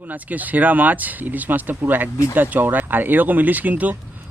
দেখুন আজকে সেরা মাছ ইলিশ মাছটা পুরো এক বিদ্যা চওড়া আর এরকম ইলিশ কিন্তু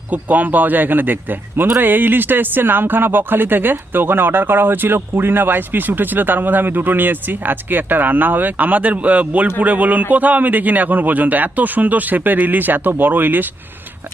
খুব কম পাওয়া যায় এখানে দেখতে। বন্ধুরা এই ইলিশটা এসছে নামখানা বকখালি থেকে। তো ওখানে অর্ডার করা হয়েছিল কুড়ি না বাইশ পিস উঠেছিল তার মধ্যে আমি দুটো নিয়ে এসেছি। আজকে একটা রান্না হবে। আমাদের বোলপুরে বলুন কোথাও আমি দেখিনি এখনও পর্যন্ত। এত সুন্দর শেপের ইলিশ এত বড় ইলিশ।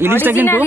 ইলিশটা কিন্তু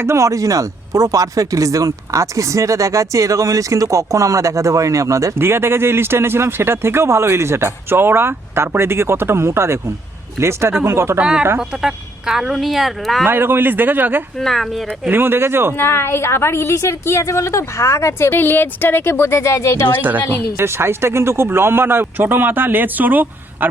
একদম অরিজিনাল পুরো পারফেক্ট ইলিশ। দেখুন আজকে যেটা দেখাচ্ছি এরকম ইলিশ কিন্তু কখনো আমরা দেখাতে পারিনি আপনাদের। দীঘা থেকে যে ইলিশটা এনেছিলাম সেটা থেকেও ভালো ইলিশ এটা। চওড়া তারপরে এদিকে কতটা মোটা দেখুন। লেজটা দেখুন কতটা মোটা কতটা কালুনি আর লাল। মা এরকম ইলিশ দেখেছ আগে? না আমি এর- লিমু দেখেছ? না এই আবার ইলিশের কি আছে বলে তো? ভাগ আছে। এই লেজটা দেখে বোঝা যায় যে এটা অরিজিনাল ইলিশ। এর সাইজটা কিন্তু খুব লম্বা নয় ছোট মাথা লেজ সরু আর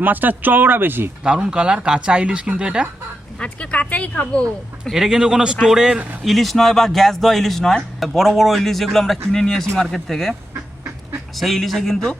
মাছটা চওড়া বেশি। দারুণ কালার কাঁচা ইলিশ কিন্তু এটা। আজকে কাঁচাই খাব। এটা কিন্তু কোনো স্টোরের ইলিশ নয় বা গ্যাস দেওয়া ইলিশ নয়। বড় বড় ইলিশ যেগুলো আমরা কিনে নিয়ে আসি মার্কেট থেকে সেই ইলিশে কিন্তু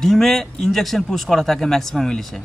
ডিমে ইঞ্জেকশন পুশ করা থাকে ম্যাক্সিমাম ইলিশে।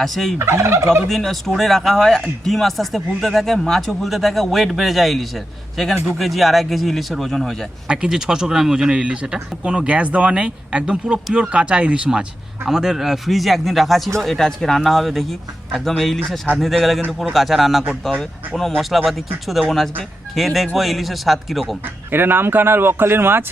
আর সেই ডিম যতদিন স্টোরে রাখা হয় ডিম আস্তে আস্তে ফুলতে থাকে মাছও ফুলতে থাকে ওয়েট বেড়ে যায় ইলিশের। সেখানে দু কেজি আড়াই কেজি ইলিশের ওজন হয়ে যায়। এক কেজি ছশো গ্রাম ওজনের ইলিশ এটা। কোনো গ্যাস দেওয়া নেই একদম পুরো পিওর কাঁচা ইলিশ মাছ। আমাদের ফ্রিজে একদিন রাখা ছিল এটা আজকে রান্না হবে দেখি। একদম এই ইলিশের স্বাদ নিতে গেলে কিন্তু পুরো কাঁচা রান্না করতে হবে। কোনো মশলাপাতি কিচ্ছু দেবো না আজকে। খেয়ে দেখব ইলিশের স্বাদ কীরকম। এটা নামখানার বকখালির মাছ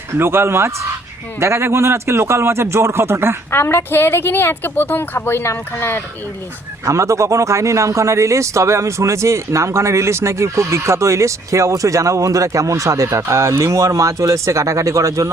লোকাল মাছ। দেখা যাক বন্ধুরা আজকে লোকাল মাছের জোর কতটা। আমরা খেয়ে দেখিনি আজকে প্রথম খাব এই নামখানার ইলিশ। আমরা তো কখনো খাইনি নামখানার ইলিশ তবে আমি শুনেছি নামখানার ইলিশ নাকি খুব বিখ্যাত ইলিশ। খেয়ে অবশ্যই জানাব বন্ধুরা কেমন স্বাদ এটা লিমু আর মা চলে এসছে কাটাকাটি করার জন্য।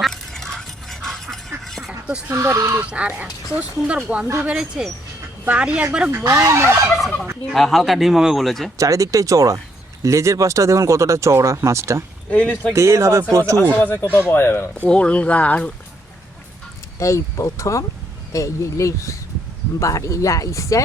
এত সুন্দর ইলিশ আর এত সুন্দর গন্ধ বেড়েছে বাড়ি একবারে ময় ময় করছে হ্যাঁ, হালকা ডিম হবে বলেছে। চারিদিকটাই চওড়া। লেজের পাশটা দেখুন কতটা চওড়া মাছটা। তেল হবে প্রচুর। ওলগার। এই প্রথম এই ইলিশ বাড়ি আইসে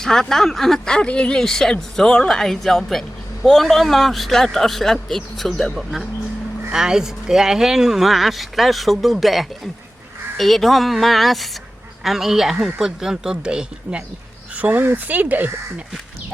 সাদা মাথার ইলিশের জল আই যাবে। কোনো মশলা টসলা কিচ্ছু দেব না। আজ দেখেন মাছটা শুধু দেখেন। এরম মাছ আমি এখন পর্যন্ত দেখি নাই। শুনছি দেখি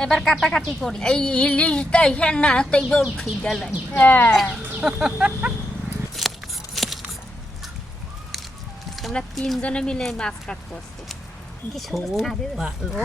এবার কাটাকাটি করি। এই ইলিশ দেখে না তাই খিদে লাগে হ্যাঁ। তোমরা তিনজনে মিলে মাছ কাটতে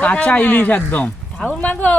কাঁচা ইলিশ একদম। ঠাকুর মাগো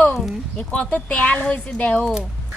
এ কত তেল হয়েছে দেহ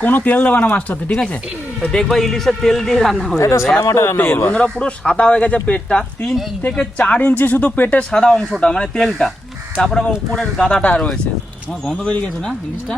কোনো তেল দেবা না মাছটাতে ঠিক আছে? দেখবা ইলিশের তেল দিয়ে রান্না হয়ে যাবে। সাদা মাটা রান্না তেল। বন্ধুরা পুরো সাদা হয়ে গেছে পেটটা। তিন থেকে চার ইঞ্চি শুধু পেটের সাদা অংশটা মানে তেলটা। তারপরে আবার উপরের গাদাটা রয়েছে। আমার গন্ধ বেরিয়ে গেছে না ইলিশটা?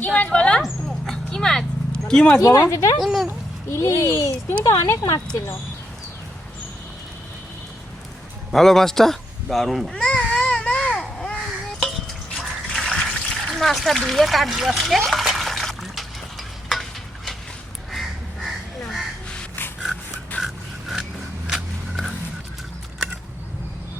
কি মাছ বলো? কি মাছ? কি মাছ কি বাবা ইলিশ। তুমি তো অনেক মাছ ছিল ভালো মাছটা? দারুণ। মাছটা ধুয়ে কাটবো আজকে।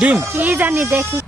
ডিম। কি জানি দেখি।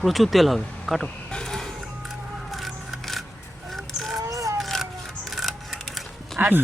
প্রচুর তেল হবে কাটো।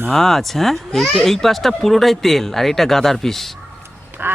মাছ হ্যাঁ? এইটা এই পাশটা পুরোটাই তেল আর এটা গাদার পিস।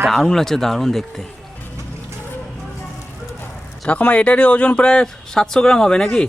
দারুণ লাগছে দারুণ দেখতে। ঠাকুমা এটারই ওজন প্রায় সাতশো গ্রাম হবে নাকি?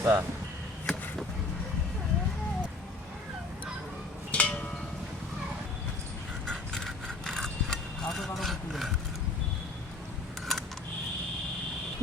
রাস্তা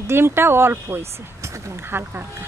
ডিমটা অল্প হয়েছে হালকা হালকা।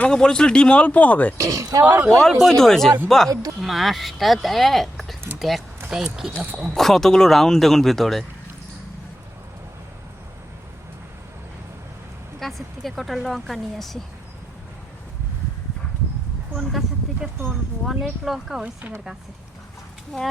আমাকে বলেছিল ডিম অল্প হবে। অল্পই তো হয়েছে। বাহ। মাছটা দেখ দেখতে কীরকম। কতগুলো রাউন্ড দেখুন ভেতরে। গাছের থেকে কটা লঙ্কা নিয়ে আসি। কোন গাছের থেকে তুলবো? অনেক লঙ্কা হয়েছে এবার গাছে।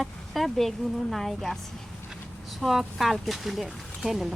একটা বেগুনও নাই গাছে। সব কালকে তুলে খেয়ে নিল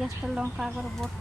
গাছটার লঙ্কা বট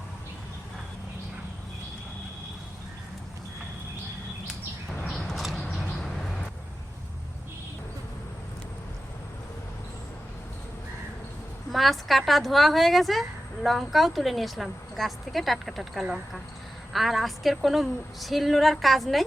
মাছ কাটা ধোয়া হয়ে গেছে, লঙ্কাও তুলে নিয়ে আসলাম। গাছ থেকে টাটকা টাটকা লঙ্কা। আর আজকের কোনো শিল নোড়ার কাজ নেই,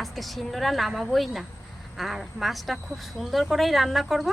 আজকে শিল নোড়া নামাবোই না। আর মাছটা খুব সুন্দর করেই রান্না করব,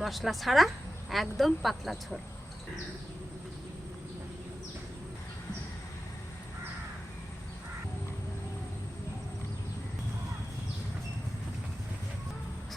মশলা ছাড়া একদম পাতলা ঝোল।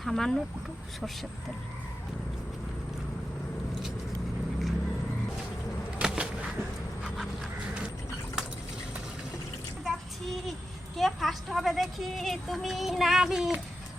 সামান্য একটু সর্ষের তেল। যাচ্ছি। কে ফার্স্ট হবে দেখি তুমি না আমি।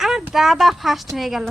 আমার দাদা ফার্স্ট হয়ে গেল।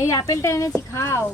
এই আপেলটা এনেছি খাও।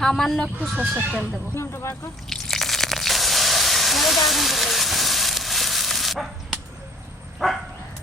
সামান্য একটু সর্ষের তেল দেবো।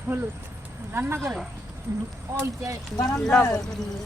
হলুদ। রান্না করে? ওই যে লবণ।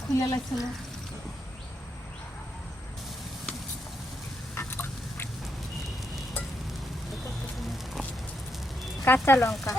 খুলে লাগছিল। কাঁচা লঙ্কা।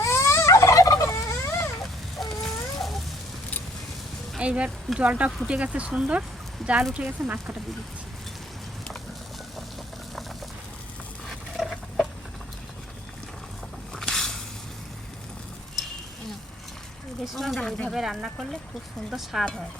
এইবার জলটা ফুটে গেছে সুন্দর। জাল উঠে গেছে মাছ কাটা দিয়ে দিচ্ছি। ইলিশ এইভাবে রান্না করলে খুব সুন্দর স্বাদ হয়।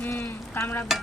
হুম কামড়াবে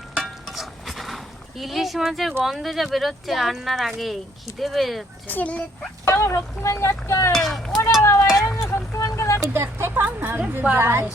ইলিশ মাছের গন্ধ যা বেরোচ্ছে রান্নার আগে খিদে যাচ্ছে।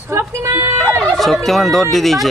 শক্তিমান! শক্তিমান দৌড় দিয়ে দিয়েছে।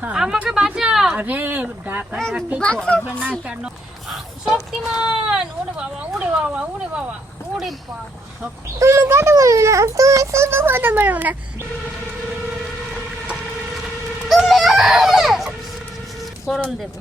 হ্যাঁ। আমাকে বাঁচাও। আরে ডাকা ডাকি করবে না কেন? শক্তিমান! ওরে বাবা ওরে বাবা ওরে বাবা ওরে বাবা। তুমি কথা বলো না তুমি শুধু কথা বলো না। তুমি ফোড়ন দেব।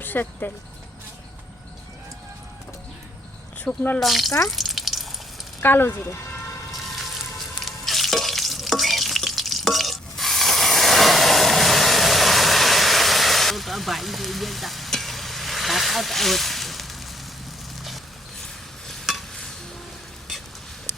সর্ষের তেল শুকনো লঙ্কা কালো জিরে।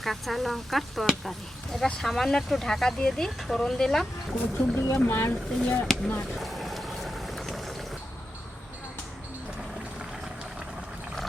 কাঁচা লঙ্কার তরকারি। এবার সামান্য একটু ঢাকা দিয়ে দিই ফোড়ন দিলাম। কচু দিয়ে মাছ। দিয়ে মাছ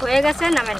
হয়ে গেছে নামেন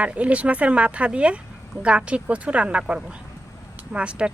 আর ইলিশ মাছের মাথা দিয়ে গাঠি কচু রান্না করব। মাছটা,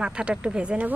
মাথাটা একটু ভেজে নেব।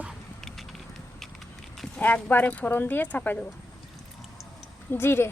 একবারে ফোড়ন দিয়ে চাপাই দেবো। জিরে।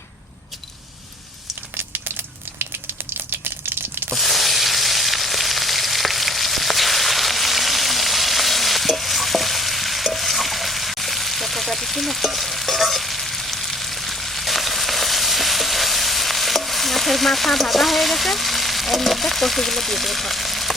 মাছের মাথা ভাজা হয়ে গেছে। এর মধ্যে কচুগুলো দিয়ে দেবো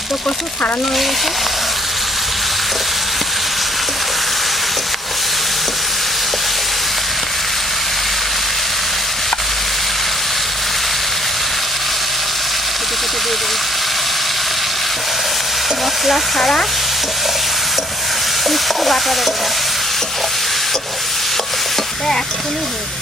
তো কচু ছাড়ানো হয়ে গেছে। দিয়ে দেবো। মশলা ছাড়া মিষ্টি বাটা দেবো না। এক্ষুনি হয়ে যাবে।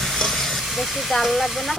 বেশি জাল লাগবে না।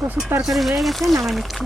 কচুর তরকারি হয়ে গেছে, নামাই নিচ্ছি।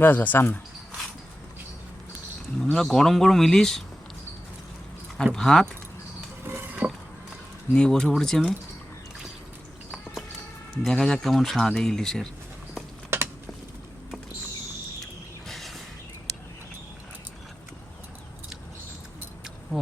ব্যাস ব্যাস আর না। গরম গরম ইলিশ আর ভাত নিয়ে বসে পড়েছি আমি। দেখা যাক কেমন স্বাদ এই ইলিশের। ও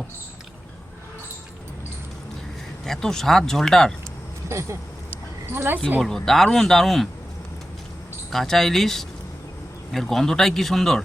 এত স্বাদ ঝোলটার। কি বলব? দারুণ দারুণ। কাঁচা ইলিশ এর গন্ধটাই কি সুন্দর।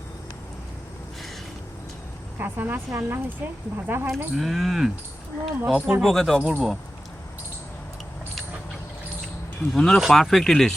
কাঁচা মাছ রান্না হয়েছে ভাজা হয় না। হুম। অপূর্ব। খেতে অপূর্ব। বন্ধুরা পারফেক্ট ইলিশ।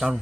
দারুণ।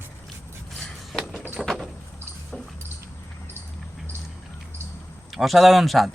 অসাধারণ স্বাদ।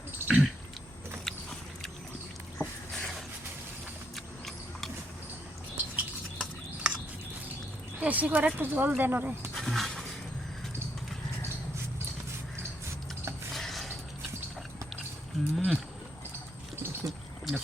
বেশি করে একটু জল দেন ওরে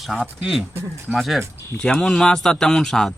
স্বাদ কি মাছের? যেমন মাছ তার তেমন স্বাদ।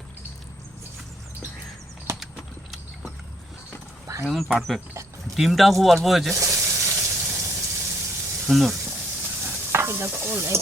একদম পারফেক্ট ডিমটাও খুব অল্প হয়েছে। সুন্দর। কোলে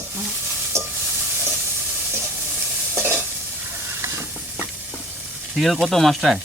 তেল কত মাছটায়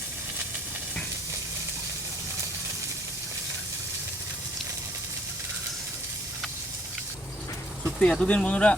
সত্যি এতদিন বন্ধুরা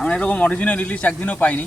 আমরা এরকম অরিজিনাল ইলিশ একদিনও পাইনি।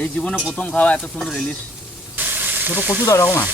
এই জীবনে প্রথম খাওয়া এত সুন্দর ইলিশ ছোটো কচু দাও রাখো না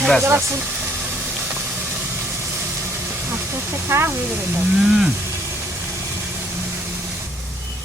ব্যাস ব্যাস। হয়ে।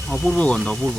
অপূর্ব গন্ধ অপূর্ব।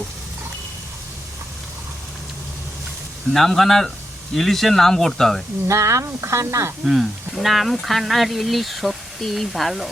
নামখানার ইলিশের নাম করতে হবে। নাম খানা হুম। নাম খানার ইলিশ সত্যিই ভালো।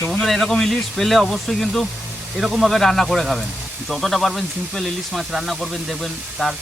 তো বন্ধুরা এরকম ইলিশ পেলে অবশ্যই কিন্তু এরকমভাবে রান্না করে খাবেন। যতটা পারবেন সিম্পল ইলিশ মাছ রান্না করবেন দেখবেন তার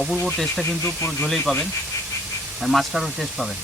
অপূর্ব টেস্টটা কিন্তু পুরো ঝোলেই পাবেন। আর মাছটারও টেস্ট পাবেন।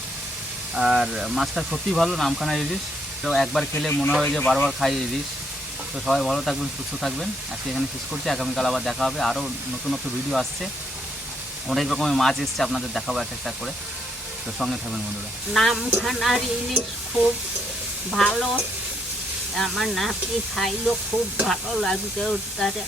আর মাছটা সত্যিই ভালো, নামখানা ইলিশ। তো একবার খেলে মনে হয় যে বারবার খাই ইলিশ। তো সবাই ভালো থাকবেন, সুস্থ থাকবেন। আজকে এখানে শেষ করছি। আগামীকাল আবার দেখা হবে। আরও নতুন নতুন ভিডিও আসছে। অনেক রকমের মাছ এসছে, আপনাদের দেখাবো একটা একটা করে। তো সঙ্গে থাকবেন বন্ধুরা। নাম খানার ইলিশ খুব ভালো। আমার নাতি খাইলো, খুব ভালো তারে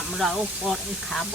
আমরাও পরে খাব।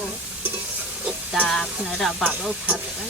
তা আপনারা ভালো থাকবেন